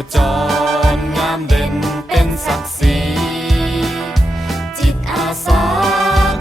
ขจรงามเด่นเป็นศักดิ์ศรีจิตอาสา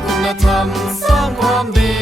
คุณธรรมสร้างความดี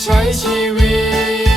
ใช้ชีวิ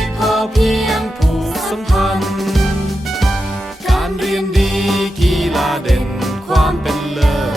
ตพอเพียงผูกสัมพันธ์ การเรียนดีกีฬาเด่นความเป็นเลิศ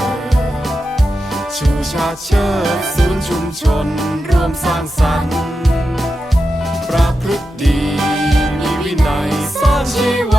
ชูชาเชิดศูนย์ชุมชนร่วมสร้างสรรค์ประพฤติดีมีวินัยสร้างชีวิต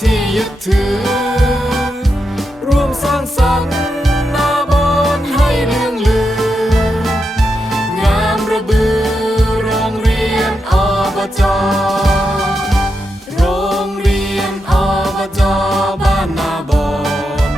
ที่ยึดถือ ร่วมสร้างสรรค์นาบอนให้เลื่องลืองามระบือโรงเรียนอบจโรงเรียนอบจบ้านนาบอน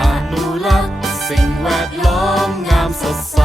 อนุรักษ์สิ่งแวดล้อมงามสดใส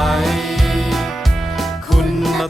คุณ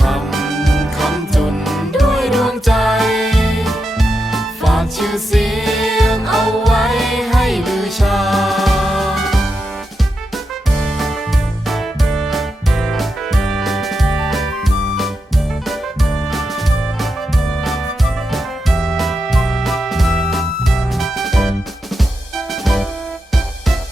ธรรม to see.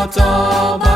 Hatama.